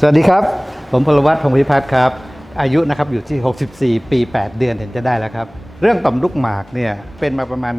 สวัสดีครับ ผมพลวัตพงพิพัฒน์ครับ อายุนะครับอยู่ที่ 64 ปี 8 เดือนเห็นจะได้แล้วครับ เรื่องต่อมลูกหมากเนี่ยเป็นมาประมาณ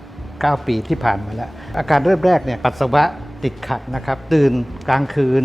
8 9 ปีที่ผ่านมาแล้ว อาการเริ่มแรกเนี่ยปัสสาวะติดขัดนะครับ ตื่นกลางคืน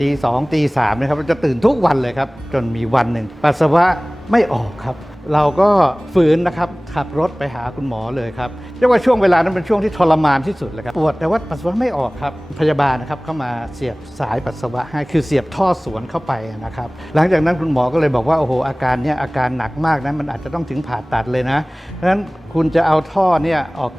ตีสองตีสามนะครับเราจะตื่นทุกวันเลยครับ จนมีวันหนึ่งปัสสาวะไม่ออกครับ เราก็ฝืนนะครับขับรถไปหาคุณหมอเลยครับเรียกว่าช่วงเวลานั้นเป็นช่วงที่ทรมานที่สุดเลยครับปวดแต่ว่าปัสสาวะไม่ออกครับพยาบาลนะครับเข้ามาเสียบสายปัสสาวะให้คือเสียบท่อสวนเข้าไปนะครับหลังจากนั้นคุณหมอก็เลยบอกว่าโอ้โหอาการเนี้ยอาการหนักมากนะมันอาจจะต้องถึงผ่าตัดเลยนะเพราะฉะนั้นคุณจะเอาท่อเนี่ยออก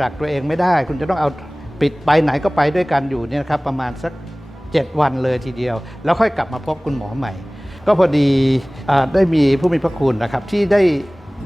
จากตัวเองไม่ได้ คุณจะต้องเอาปิดไปไหนก็ไปด้วยกันอยู่เนี่ยครับประมาณสัก 7 วันเลยทีเดียว แล้วค่อยกลับมาพบคุณหมอใหม่ ก็พอดีอได้มีผู้มีพระคุณนะครับ ที่ได้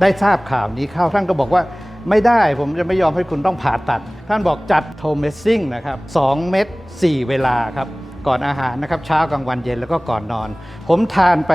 ได้ทราบข่าวนี้เข้าท่านก็บอกว่าไม่ได้ผมจะไม่ยอมให้คุณต้องผ่าตัด ท่านบอกจัดโทเมสซิ่งนะครับ2เม็ด4 เวลาครับ ก่อนอาหารนะครับ เช้ากลางวันเย็นแล้วก็ก่อนนอน ผมทานไป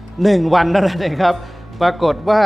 1 วันเท่านั้นเองครับ ปรากฏว่า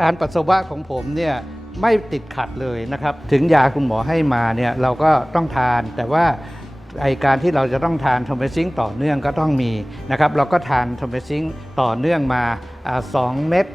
การปัสสาวะของผมเนี่ยไม่ติดขัดเลยนะครับ ถึงยาคุณหมอให้มาเนี่ยเราก็ต้องทานแต่ว่า ไอการที่เราจะต้องทานทอมเบซิงต่อเนื่องก็ต้องมีนะครับเราก็ทานทอมเบซิงต่อเนื่องมาอาสองเม็ด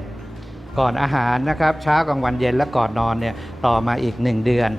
ก่อนอาหารนะครับเช้ากลางวันเย็นและก่อนนอนเนี่ยต่อมาอีก 1 เดือน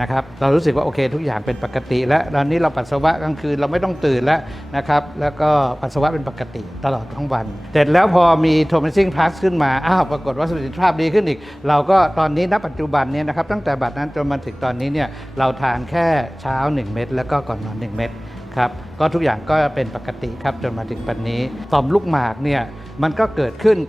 นะครับเรารู้สึกว่าโอเคทุกอย่างเป็นปกติ และตอนนี้เราปัสสาวะกลางคืนเราไม่ต้องตื่นแล้วนะครับแล้วก็ปัสสาวะเป็นปกติตลอดทั้งวัน เสร็จแล้วพอมีโทเมซิ่งพลัสขึ้นมาอ้าวปรากฏว่าสิทธิภาพดีขึ้นอีก เราก็ตอนนี้ณปัจจุบันเนี่ยนะครับตั้งแต่บัดนั้นจนมาถึงตอนนี้เนี่ยเราทานแค่เช้า 1 เม็ดแล้วก็ก่อนนอน 1 เม็ดครับก็ทุกอย่างก็เป็นปกติครับจนมาถึงปัจจุบันนี้ต่อมลูกหมากเนี่ย มันก็เกิดขึ้น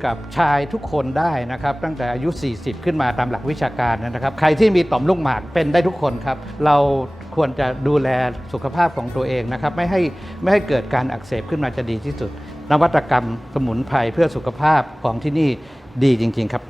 กับชายทุกคนได้นะครับ ตั้งแต่อายุ 40 ขึ้นมาตามหลักวิชาการนะครับ ใครที่มีต่อมลูกหมากเป็นได้ทุกคนครับ เราควรจะดูแลสุขภาพของตัวเองนะครับ ไม่ให้ไม่ให้เกิดการอักเสบขึ้นมาจะดีที่สุด นวัตกรรมสมุนไพรเพื่อสุขภาพของที่นี่ดีจริง ๆ ครับ